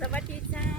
สวัสดีเจ้า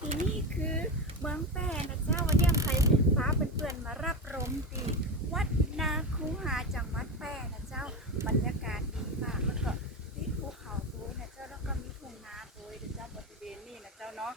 ที่นี่คือเมืองแป้นะเจ้าวันนี้ใครฟ้าเป็นเพื่อนๆมารับลมตีวัดนาคูหาจังหวัดแป้นะเจ้าบรรยากาศดีมากแล้วก็ติดภูเขาตัวนะเจ้าแล้วก็มีทุ่งนาตัวนะเจ้าบริเวณนี้นะเจ้าเนาะ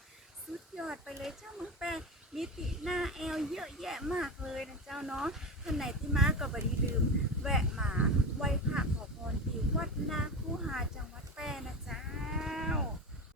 สุดยอดไปเลยเจ้าเมืองแป้มีติหน้าแอลเยอะแยะมากเลยนะเจ้าเนาะท่านไหนที่มาก็บไดีลืมแวะมาไหว้พระขอพรที่วัดนาคูหาจังหวัดแป้นะเจ้า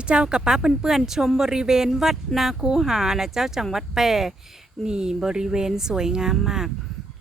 เจ้ากับป้าเปื่อนๆชมบริเวณวัดนาคูหานะเจ้าจังหวัดแปรนี่บริเวณสวยงามมาก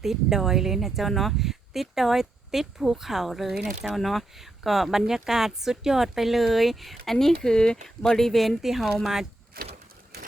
ติดดอยเลยนะเจ้าเนาะติดดอยติดภูเขาเลยนะเจ้าเนาะก็บรรยากาศสุดยอดไปเลย อันนี้คือบริเวณที่เรามา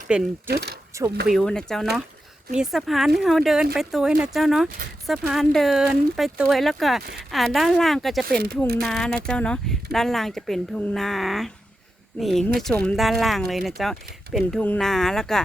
เป็นจุดชมวิวนะเจ้าเนาะมีสะพานให้เราเดินไปตัวนะเจ้าเนาะสะพานเดินไปตัวแล้วก็อ่าด้านล่างก็จะเป็นทุ่งนานะเจ้าเนาะด้านล่างจะเป็นทุ่งนา นี่คุณชมด้านล่างเลยนะเจ้าเป็นทุ่งนาแล้วก็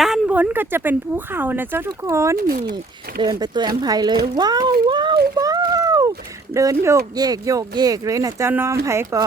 ด้านบนก็จะเป็นภูเขานะเจ้าทุกคนนี่เดินไปตัวแอมไพเลยว้าวว้าวว้าวเดินโยกเยกโยกเยกเลยนะเจ้าน้องไพก็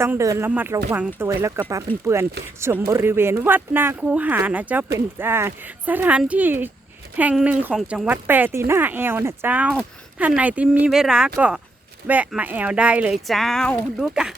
ต้องเดินระมัดระวังตัวแล้วก็ปาเปื่อนๆชมบริเวณวัดนาคูหานะเจ้าเป็นสถานที่แห่งหนึ่งของจังหวัดแปรตีหน้าแอลนะเจ้า ท่านไหนที่มีเวลาก็แวะมาแอลได้เลยเจ้าดูกะ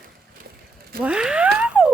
ว้าว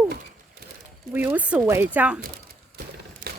วิวสวยจ้า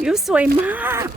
วิวสวยมาก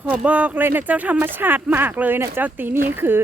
ขอบอกเลยนะเจ้าธรรมชาติมากเลยนะเจ้าตีนี่คือ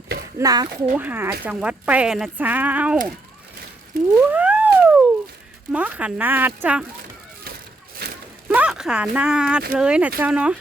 นาคูหาจังหวัดแปรนะเจ้า ว้าวเหมาะขนาดจ้าเหมาะขนาดเลยนะเจ้าเนาะ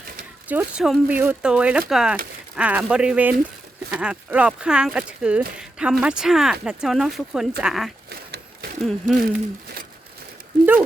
จุดชมวิวโตยแล้วก็อ่าบริเวณอ่ารอบข้างก็คือธรรมชาตินะเจ้าเนาะทุกคนจ๋า ดู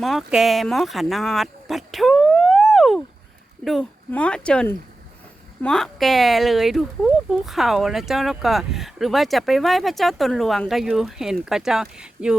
หม้อแกหม้อขนาดปัดทูดูหม้อจนหม้อแกเลยดูหูภูเขาแล้วเจ้าแล้วก็ หรือว่าจะไปไหว้พระเจ้าตนหลวงก็อยู่เห็นก็เจ้าอยู่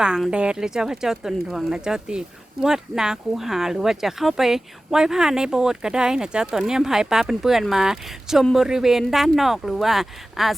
กลางแดดเลยเจ้าพระเจ้าตนหลวงนะเจ้าตี วัดนาคูหาหรือว่าจะเข้าไปไหว้พระในโบสถ์ก็ได้นะเจ้าตอนนี้พายป้าเพื่อนๆมา ชมบริเวณด้านนอกหรือว่า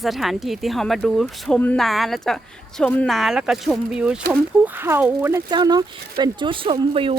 สถานที่ที่เรามาดูชมนาแล้วจะชมนาแล้วก็ชมวิว ชมภูเขานะเจ้าเนาะเป็นจุดชมวิว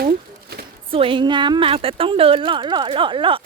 สวยงามมากแต่ต้องเดินเลาะเลาะเลาะเลาะ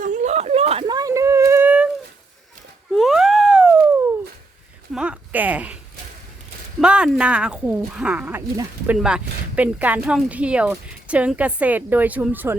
ต้องเลาะเลาะน่อยนึงว้าวเหมาะแก่ บ้านนาคูหาอีนะเป็นบ่าเป็นการท่องเที่ยว เชิงเกษตรโดยชุมชน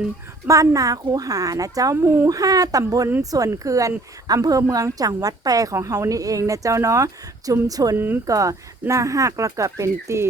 บ้านนาคูหานะเจ้ามูห้าตำบลส่วนเขื่อนอำเภอเมืองจังหวัดแปรของเฮานี่เองนะเจ้าเนาะชุมชนก็น่าฮักแล้วก็เป็นตี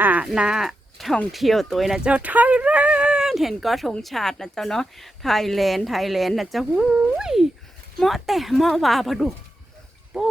อ่านาท่องเที่ยวตัวนะเจ้าไทยแลนด์เห็นก็ธงชาตินะเจ้าเนาะไทยแลนด์ไทยแลนด์นะเจ้าหูยเหมาะแต่เหมาะว่าพะดุปู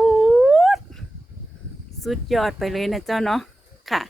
สุดยอดไปเลยนะเจ้าเนาะค่ะ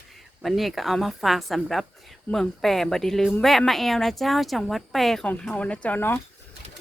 วันนี้ก็เอามาฝากสำหรับเมืองแปรบดีลืมแวะมาแอลนะเจ้าจังหวัดแปรของเฮานะเจ้าเนาะ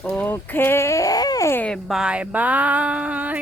โอเคบายบาย